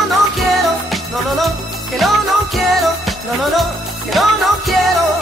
no, no quiero, no, no, no, que no, no quiero, no, no, no, que no, no quiero.